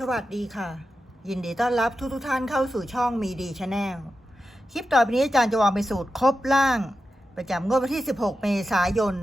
สวัสดีค่ะ ยินดีต้อนรับทุกทุกท่านเข้าสู่ช่องมีดีชาแนลคลิปต่อไปนี้อาจารย์จะวางเป็นสูตรครบล่าง ประจำงวดวันที่ 16 เมษายน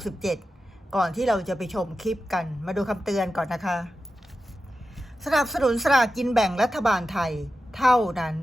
2567 ก่อนที่เราจะไปชมคลิปกัน มาดูคำเตือนก่อนนะคะ สนับสนุนสลากกินแบ่งรัฐบาลไทย เท่านั้น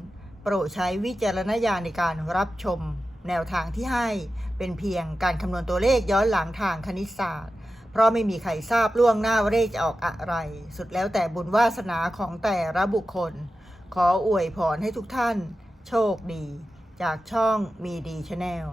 โปรดใช้วิจารณญาณในการรับชม แนวทางที่ให้เป็นเพียงการคำนวณตัวเลขย้อนหลังทางคณิตศาสตร์ ราะไม่มีใครทราบล่วงหน้าว่าเลขจะออกอะไร สุดแล้วแต่บุญวาสนาของแต่ละบุคคล ขออวยพรให้ทุกท่าน โชคดี จากช่องมีดีชาแนล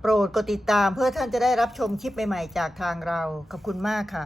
โปรดกดติดตามเพื่อท่านจะได้รับชมคลิปใหม่ ๆ จากทางเรา ขอบคุณมากค่ะ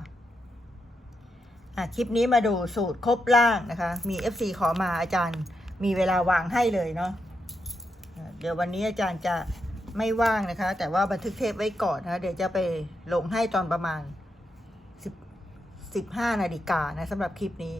คลิปนี้มาดูสูตรครบล่างนะคะ มี FC ขอมาอาจารย์ มีเวลาวางให้เลยเนาะเดี๋ยววันนี้อาจารย์จะไม่ว่างนะคะ แต่ว่าบันทึกเทปไว้ก่อนนะคะเดี๋ยวจะไปลงให้ตอนประมาณ 15 นาฬิกานะสำหรับคลิปนี้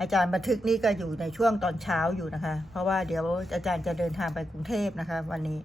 อาจารย์บันทึกนี่ก็อยู่ในช่วงตอนเช้าอยู่นะคะ เพราะว่าเดี๋ยวอาจารย์จะเดินทางไปกรุงเทพนะคะ วันนี้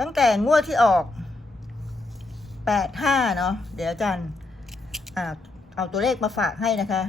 ตั้งแต่งวดที่ออก 85 เนาะเดี๋ยวอาจารย์เอาตัวเลขมาฝากให้นะคะ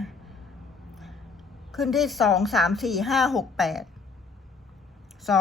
ขึ้นที่ 2 3 4 5 6 8 2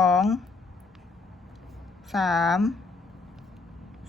3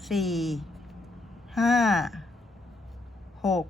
4 ห้าหก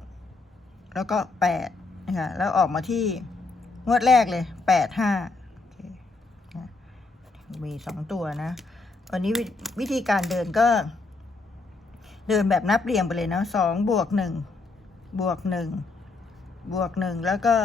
แล้วก็แปดนะคะแล้วออกมาที่งวดแรกเลยแปดห้ามีสองตัวนะวันนี้วิธีการเดินก็ เดินแบบนับเรียงไปเลยนะสองบวกหนึ่งบวกหนึ่งบวกหนึ่งแล้วก็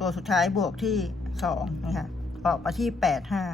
ตัวสุดท้ายบวกที่สองนะคะออกมาที่แปดห้า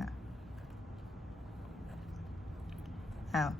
อ้าว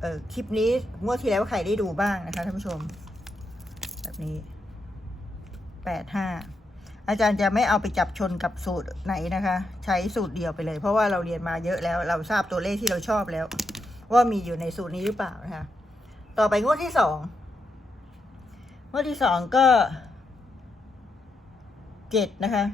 เออคลิปนี้งวดที่แล้วใครได้ดูบ้างนะคะท่านผู้ชม แบบนี้แปดห้าอาจารย์จะไม่เอาไปจับชนกับสูตรไหนนะคะ ใช้สูตรเดียวไปเลย เพราะว่าเราเรียนมาเยอะแล้ว เราทราบตัวเลขที่เราชอบแล้ว ว่ามีอยู่ในสูตรนี้หรือเปล่านะคะ ต่อไปงวดที่สองงวดที่สองก็เจ็ดนะคะ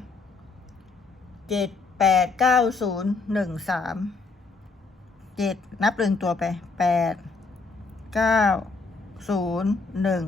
เจ็ดแปดเก้าศูนย์หนึ่งสาม เจ็ดนับเรียงตัวไปแปดเก้าศูนย์หนึ่ง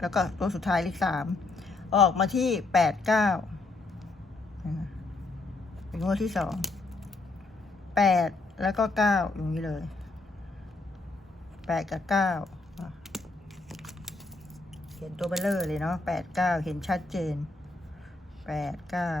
แล้วก็ตัวสุดท้ายเลขสามออกมาที่แปดเก้าเป็นงวดที่สองแปดแล้วก็เก้าอย่างนี้เลยแปดกับเก้าเขียนตัวเบลเลอร์เลยเนาะแปดเก้าเห็นชัดเจนแปดเก้า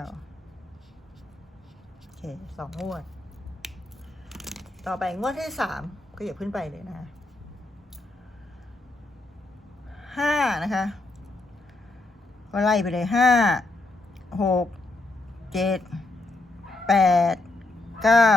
โอเคสองงวด ต่อไปงวดที่สามก็อย่าขึ้นไปเลยนะคะห้านะคะ ก็ไล่ไปเลยห้าหกเจ็ดแปดเก้า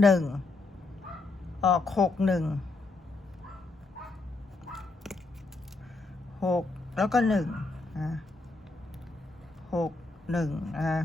หนึ่งออกหกหนึ่งหกแล้วก็หนึ่งนะหกหนึ่งนะ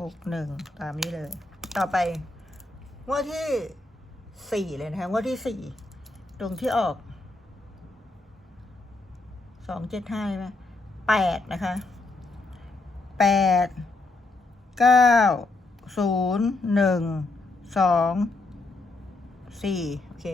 หกหนึ่งตามนี้เลย ต่อไปงวดที่สี่เลยนะคะงวดที่สี่ตรงที่ออกสองเจ็ดห้าใช่ไหมแปดนะคะแปดเก้าศูนย์หนึ่งสองสี่โอเค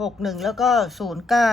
หกหนึ่งแล้วก็ศูนย์เก้า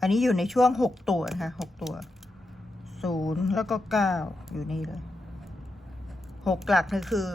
อันนี้อยู่ในช่วงหกตัวนะคะหกตัว ศูนย์แล้วก็เก้าอยู่นี่เลยหกหลักนี่คือ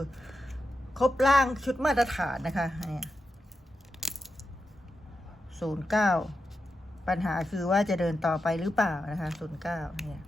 ครบล่างชุดมาตรฐานนะคะอันเนี่ยศูนย์เก้าปัญหาคือว่าจะเดินต่อไปหรือเปล่านะคะศูนย์เก้าเนี่ย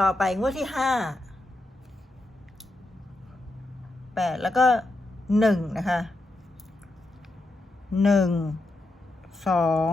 ต่อไปงวดที่ห้าแปดแล้วก็หนึ่งนะคะหนึ่งสอง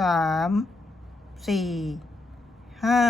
สามสี่ ห้า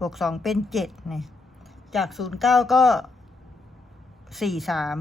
บวกสองเป็นเจ็ดเนี่ยจากศูนย์เก้าก็สี่สาม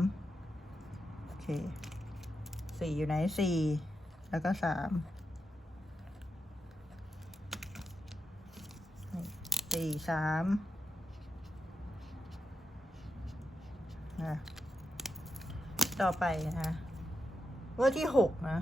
โอเคสี่อยู่ไหนสี่แล้วก็สามสี่สามนะต่อไปนะคะว่าที่หกนะ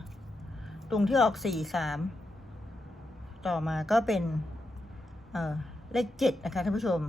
ตรงที่ออกสี่สามต่อมาก็เป็น เลขเจ็ดนะคะท่านผู้ชม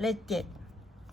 เลขเจ็ด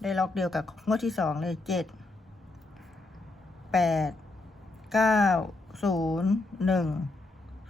ได้ล็อกเดียวกับงวดที่สองเลยเจ็ดแปดเก้าศูนย์หนึ่ง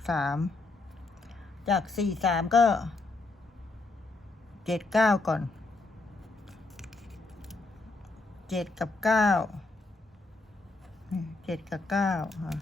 สามจากสี่สามก็เจ็ดเก้าก่อนเจ็ดกับเก้าเจ็ดกับเก้าค่ะ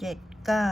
เจ็ดเก้า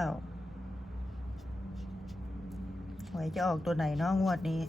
หวยจะออกตัวไหนเนาะงวดนี้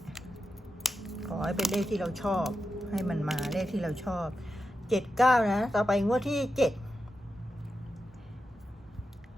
ขอให้เป็นเลขที่เราชอบ ให้มันมาเลขที่เราชอบเจ็ดเก้านะ ต่อไปงวดที่เจ็ด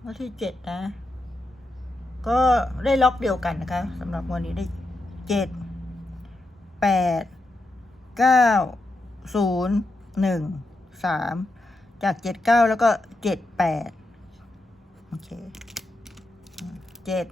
งวดที่เจ็ดนะ ก็ได้ล็อกเดียวกันนะคะสำหรับงวดนี้ได้เจ็ดแปดเก้าศูนย์หนึ่งสามจากเจ็ดเก้าแล้วก็เจ็ดแปดโอเคเจ็ด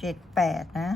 เจ็ดแปดนะ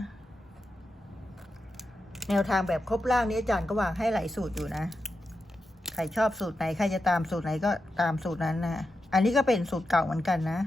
แนวทางแบบครบล่างนี้อาจารย์ก็วางให้หลายสูตรอยู่นะ ใครชอบสูตรไหน ใครจะตามสูตรไหนก็ตามสูตรนั้นนะอันนี้ก็เป็นสูตรเก่าเหมือนกันนะ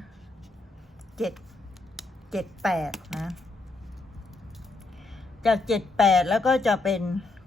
เจ็ดเจ็ดแปดนะ จากเจ็ดแปดแล้วก็จะเป็น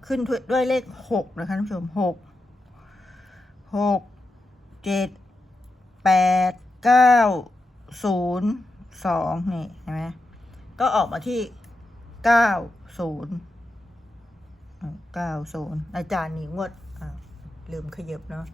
ขึ้นด้วยเลขหกนะคะท่านผู้ชมหกหกเจ็ดแปดเก้าศูนย์สองนี่เห็นไหม ก็ออกมาที่เก้าศูนย์เก้าศูนย์อาจารย์นี่งวดลืมขยับเนาะ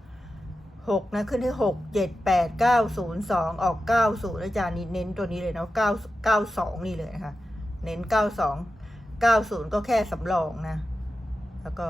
หกนะขึ้นที่หกเจ็ดแปดเก้าศูนย์สองออกเก้าศูนย์อาจารย์นี่เน้นตัวนี้เลยเนาะเก้าเก้าสองนี่เลยนะคะเน้นเก้าสองเก้าศูนย์ก็แค่สำรองนะ แล้วก็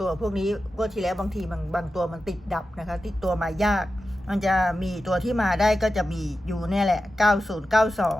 ตัวพวกนี้งวดที่แล้วบางทีบางบางตัวมันติดดับนะคะ ติดตัวมายาก มันจะมีตัวที่มาได้ก็จะมีอยู่เนี่ยแหละเก้าศูนย์เก้าสอง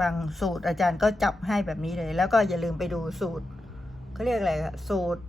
บางสูตรอาจารย์ก็จับให้แบบนี้เลย แล้วก็อย่าลืมไปดูสูตรเขาเรียกอะไรอะสูตร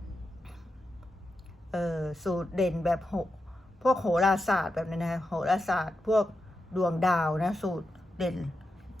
เอ่อสูตรเด่นแบบโหพวกโหราศาสตร์แบบนี้นะโหราศาสตร์ พวกดวงดาวนะ สูตรเด่น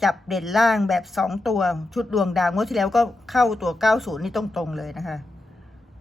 จับเด่นล่างแบบสองตัว ชุดดวงดาวงวดที่แล้วก็เข้าตัวเก้าศูนย์นี่ตรงๆเลยนะคะ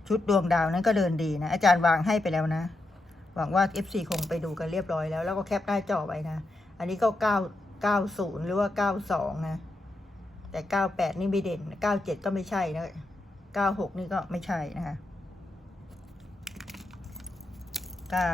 ชุดดวงดาวนั้นก็เดินดีนะ อาจารย์วางให้ไปแล้วนะ หวังว่า FC คงไปดูกันเรียบร้อยแล้ว แล้วก็แคปหน้าจอไว้นะ อันนี้ก็เก้า เก้าศูนย์หรือว่าเก้าสองนะ แต่เก้าแปดนี่ไม่เด่นเก้าเจ็ดก็ไม่ใช่นะเก้าหกนี่ก็ไม่ใช่นะคะเก้า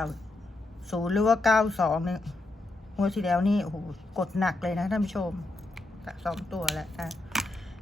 ศูนย์หรือว่าเก้าสองเนี่ยงวดที่แล้วนี่โอ้โหกดหนักเลยนะท่านผู้ชมสองตัวแล้วอะ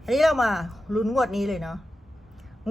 อันนี้เรามาลุ้นงวดนี้เลยเนาะ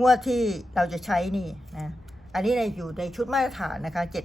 งวดที่เราจะใช้นี่นะ อันนี้ในอยู่ในชุดมาตรฐานนะคะเจ็ด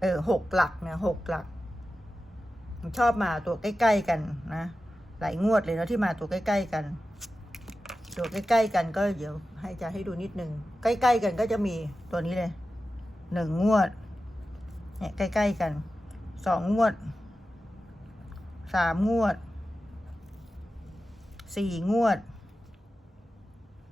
เออหกหลักนะหกหลัก ชอบมาตัวใกล้ ๆ กันนะ หลายงวดเลยเนาะที่มาตัวใกล้ ๆ กัน ตัวใกล้ ๆ กันก็เดี๋ยว ให้จะให้ดูนิดนึงใกล้ ๆ กันก็จะมีตัวนี้เลยหนึ่งงวด เนี่ยใกล้ ๆ กันสองงวดสามงวดสี่งวด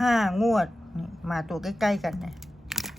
ห้างวด มาตัวใกล้ ๆ กันเนี่ย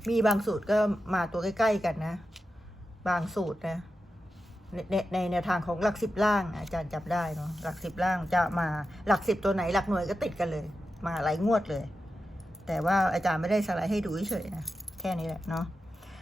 มีบางสูตรก็มาตัวใกล้ ๆ กันนะ บางสูตรนะ ในในแนวทางของหลักสิบล่างอาจารย์จับได้เนาะหลักสิบล่างจะมาหลักสิบตัวไหนหลักหน่วยก็ติดกันเลย มาหลายงวดเลย แต่ว่าอาจารย์ไม่ได้สไลด์ให้ดูเฉยๆนะแค่นี้แหละเนาะ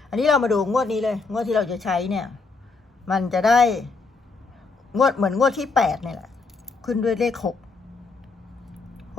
อันนี้เรามาดูงวดนี้เลย งวดที่เราจะใช้เนี่ย มันจะได้งวดเหมือนงวดที่แปดเนี่ยแหละ ขึ้นด้วยเลขหก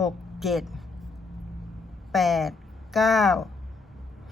หกเจ็ดแปดเก้า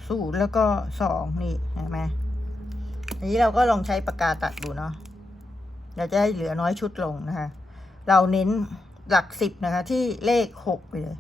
ศูนย์แล้วก็สองนี่เห็นไหม อันนี้เราก็ลองใช้ปากกาตัดดูเนาะเราจะให้เหลือน้อยชุดลงนะคะ เราเน้นหลักสิบนะคะ ที่เลขหกไปเลย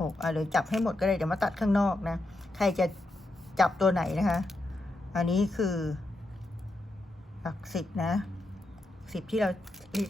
หกอะเลยจับให้หมดก็ได้เดี๋ยวมาตัดข้างนอกนะ ใครจะจับตัวไหนนะคะ อันนี้คือ หลักสิบนะสิบที่เรา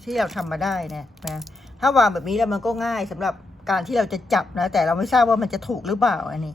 ที่เราทำมาได้นี่ยนะถ้าวางแบบนี้แล้วมันก็ง่ายสำหรับการที่เราจะจับนะ แต่เราไม่ทราบว่ามันจะถูกหรือเปล่าอันนี้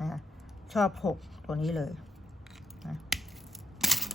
นะชอบหกตัวนี้เลย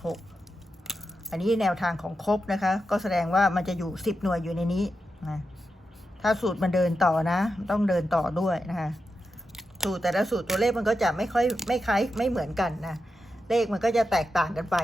หก อันนี้แนวทางของครบนะคะ ก็แสดงว่ามันจะอยู่สิบหน่วยอยู่ในนี้นะถ้าสูตรมันเดินต่อนะ ต้องเดินต่อด้วยนะคะสูตรแต่ละสูตรตัวเลขมันก็จะไม่ค่อยไม่คล้ายไม่เหมือนกันนะเลขมันก็จะแตกต่างกันไป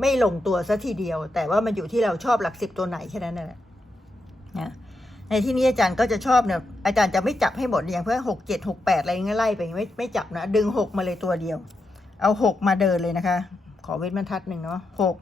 ไม่ลงตัวซะทีเดียว แต่ว่ามันอยู่ที่เราชอบหลักสิบตัวไหนแค่นั้นแหละนะในที่นี้อาจารย์ก็จะชอบเนี่ยอาจารย์จะไม่จับให้หมดอย่างเพื่อหกเจ็ดหกแปดอะไรเงี้ยไล่ไปไม่ไม่จับนะ ดึงหกมาเลยตัวเดียว เอาหกมาเดินเลยนะคะ ขอเว้นบรรทัดหนึ่งเนาะหก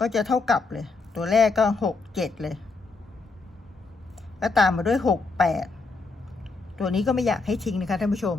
ก็จะเท่ากับเลย ตัวแรกก็หกเจ็ดเลย แล้วตามมาด้วยหกแปดตัวนี้ก็ไม่อยากให้ทิ้งนะคะท่านผู้ชม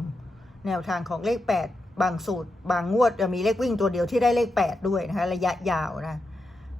แนวทางของเลขแปดบางสูตร บางงวดจะมีเลขวิ่งตัวเดียวที่ได้เลขแปดด้วยนะคะ ระยะยาวนะ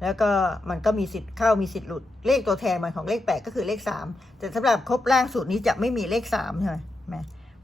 แล้วก็มันก็มีสิทธิ์เข้ามีสิทธิ์หลุดเลขตัวแทนมันของเลขแปดก็คือเลขสามแต่สำหรับครบล่างสูตรนี้จะไม่มีเลขสามใช่ไหม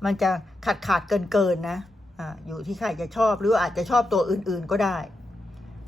มันจะขาดขาดเกินเกินๆนะอ่าอยู่ที่ใครจะชอบหรืออาจจะชอบตัวอื่นๆก็ได้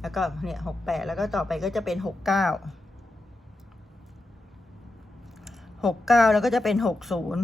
แล้วก็เนี่ยหกแปดแล้วก็ต่อไปก็จะเป็นหกเก้าหกเก้าแล้วก็จะเป็นหกศูนย์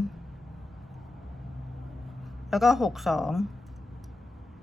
แล้วก็หกสอง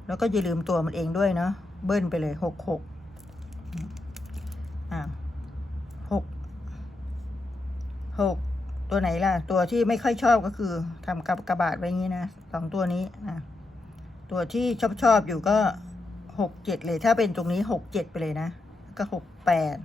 แล้วก็อย่าลืมตัวมันเองด้วยเนาะเบิ้ลไปเลยหกหกอ่าหกหกตัวไหนล่ะ ตัวที่ไม่ค่อยชอบก็คือทำกับกระบาดไว้งนี้นะสองตัวนี้นะตัวที่ชอบชอบอยู่ก็ หกเจ็ดเลยถ้าเป็นตรงนี้หกเจ็ดไปเลยนะ ก็หกแปด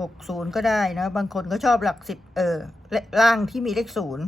หกศูนย์ก็ได้นะ บางคนก็ชอบหลักสิบเออและล่างที่มีเลขศูนย์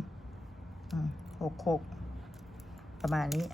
หกหกประมาณนี้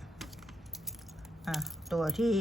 อะ ตัวที่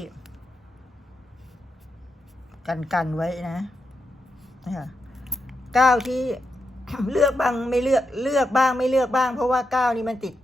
กันกันไว้นะนะคะเก้าที่เลือกบ้างไม่เลือกเลือกบ้างไม่เลือกบ้าง เพราะว่าเก้านี่มันติด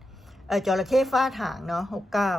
เออจระเข้ฟ้าถางเนาะหกเก้า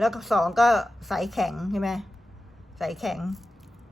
แล้วก็สองก็สายแข็งใช่ไหมสายแข็ง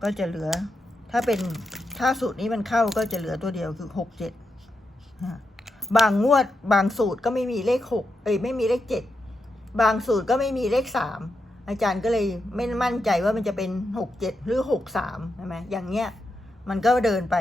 ก็จะเหลือ ถ้าเป็นถ้าสูตรนี้มันเข้าก็จะเหลือตัวเดียวคือหกเจ็ดบางงวดบางสูตรก็ไม่มีเลขหกเอ้ยไม่มีเลขเจ็ดบางสูตรก็ไม่มีเลขสามอาจารย์ก็เลยไม่มั่นใจว่ามันจะเป็นหกเจ็ดหรือหกสามใช่ไหมอย่างเงี้ยมันก็เดินไป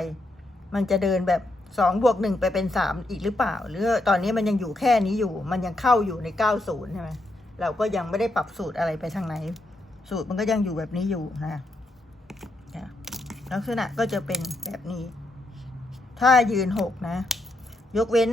มันจะเดินแบบสองบวกหนึ่งไปเป็นสามอีกหรือเปล่า หรือตอนนี้มันยังอยู่แค่นี้อยู่ มันยังเข้าอยู่ในเก้าศูนย์ใช่ไหม เราก็ยังไม่ได้ปรับสูตรอะไรไปทางไหน สูตรมันก็ยังอยู่แบบนี้อยู่นะลักษณะก็จะเป็นแบบนี้ ถ้ายืนหกนะ ยกเว้น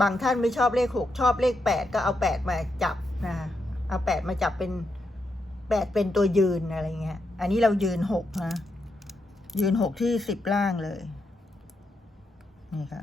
บางท่านไม่ชอบเลขหกชอบเลขแปดก็เอาแปดมาจับนะเอาแปดมาจับเป็นแปดเป็นตัวยืนอะไรเงี้ย อันนี้เรายืนหกนะ ยืนหกที่สิบล่างเลย นี่ค่ะ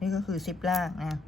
นี่ก็คือสิบล่างนะ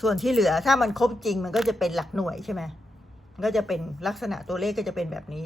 ส่วนที่เหลือถ้ามันครบจริงมันก็จะเป็นหลักหน่วยใช่ไหมมันก็จะเป็นลักษณะตัวเลขก็จะเป็นแบบนี้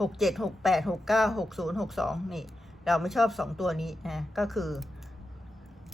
หกเจ็ดหกแปดหกเก้าหกศูนย์หกสองนี่ เราไม่ชอบสองตัวนี้นะก็คือ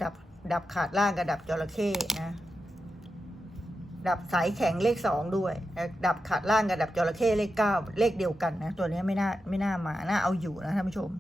ดับดับขาดล่างกับดับจระเข้นะดับสายแข็งเลขสองด้วย ดับขาดล่างกับดับจระเข้เลขเก้าเลขเดียวกันนะ ตัวนี้ไม่น่าไม่น่ามา น่าเอาอยู่นะท่านผู้ชม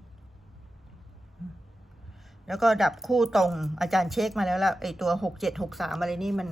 แล้วก็ดับคู่ตรงอาจารย์เช็คมาแล้วละไอตัวหกเจ็ดหกสามอะไรนี่มัน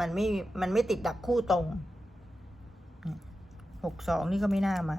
มันไม่มันไม่ติดดับคู่ตรงหกสองนี่ก็ไม่น่ามา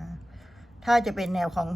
ถ้าจะเป็นแนวของ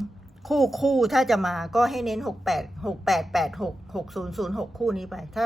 คู่คู่ถ้าจะมาก็ให้เน้นหกแปดหกแปดแปดหกหกศูนย์ศูนย์หกคู่นี้ไป ถ้า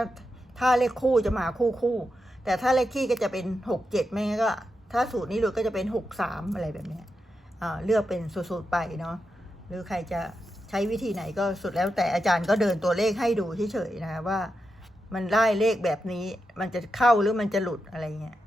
ถ้าเลขคู่จะมาคู่คู่ แต่ถ้าเลขขี้ก็จะเป็นหกเจ็ดไม่งั้นก็ ถ้าสูตรนี้หลุดก็จะเป็นหกสามอะไรแบบนี้อ่าเลือกเป็นสูตรๆไปเนาะหรือใครจะใช้วิธีไหนก็สุดแล้วแต่อาจารย์ก็เดินตัวเลขให้ดูเฉยๆนะว่า มันได้เลขแบบนี้ มันจะเข้าหรือมันจะหลุดอะไรเงี้ย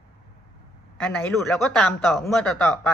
อันไหนหลุดเราก็ตามต่องวดต่อๆไป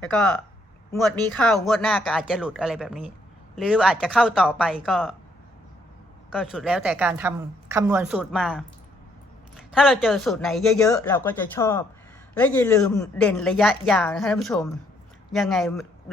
แล้วก็งวดนี้เข้างวดหน้าก็อาจจะหลุดอะไรแบบนี้ หรืออาจจะเข้าต่อไปก็ ก็สุดแล้วแต่การทำคำนวณสูตรมา ถ้าเราเจอสูตรไหนเยอะๆเราก็จะชอบ และอย่าลืมเด่นระยะยาวนะคะท่านผู้ชม ยังไง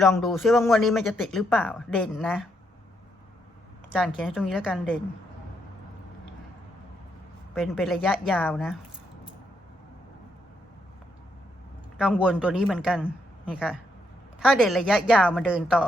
ลองดูซิว่างวดนี้มันจะติดหรือเปล่า เด่นนะจารย์เขียนให้ตรงนี้แล้วกันเด่น เป็นเป็นระยะยาวนะ กังวลตัวนี้เหมือนกันนี่ค่ะ ถ้าเด่นระยะยาวมาเดินต่อ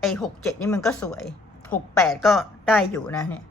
ไอ้หกเจ็ดนี่มันก็สวยหกแปดก็ได้อยู่นะเนี่ย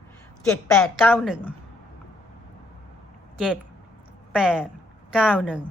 เจ็ดแปดเก้าหนึ่งเจ็ดแปดเก้าหนึ่ง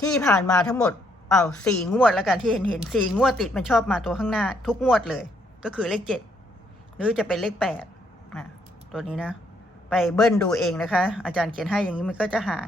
ที่ผ่านมาทั้งหมดเอาสี่งวดแล้วกันที่เห็นเห็นสี่งวดติดมันชอบมาตัวข้างหน้า ทุกงวดเลย ก็คือเลขเจ็ดหรือจะเป็นเลขแปดอะตัวนี้นะ ไปเบิ้ลดูเองนะคะ อาจารย์เขียนให้อย่างนี้มันก็จะห่าง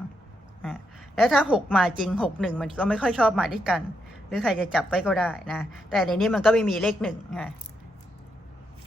อะแล้วถ้าหกมาจริงหกหนึ่งมันก็ไม่ค่อยชอบมาด้วยกัน หรือใครจะจับไว้ก็ได้นะ แต่ในนี้มันก็ไม่มีเลขหนึ่งไง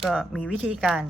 ก็มีวิธีการ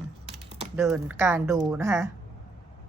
เดินการดูนะคะ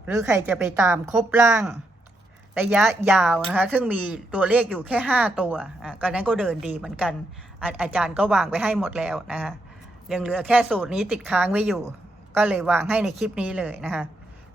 หรือใครจะไปตามครบล่างระยะยาวนะคะ ซึ่งมีตัวเลขอยู่แค่ห้าตัวอะก็นั้นก็เดินดีเหมือนกันอาอาจารย์ก็วางไปให้หมดแล้วนะคะยังเหลือแค่สูตรนี้ติดค้างไว้อยู่ ก็เลยวางให้ในคลิปนี้เลยนะคะ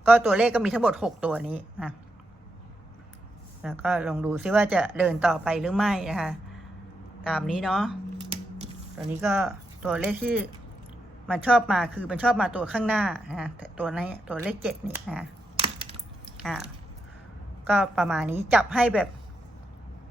ก็ตัวเลขก็มีทั้งหมดหกตัวนี้นะแล้วก็ลองดูซิว่าจะเดินต่อไปหรือไม่นะคะ ตามนี้เนาะตัวนี้ก็ตัวเลขที่มันชอบมาคือมันชอบมาตัวข้างหน้านะแต่ตัวนี้ตัวเลขเจ็ดนี่นะอ่าก็ประมาณนี้จับให้แบบ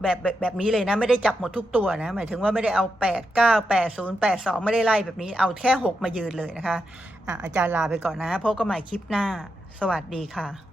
แบบแบบแบบนี้เลยนะ ไม่ได้จับหมดทุกตัวนะ หมายถึงว่าไม่ได้เอาแปดเก้าแปดศูนย์แปดสองไม่ได้ไล่แบบนี้เอาแค่หกมายืนเลยนะคะอะอาจารย์ลาไปก่อนนะพบกันใหม่คลิปหน้า สวัสดีค่ะ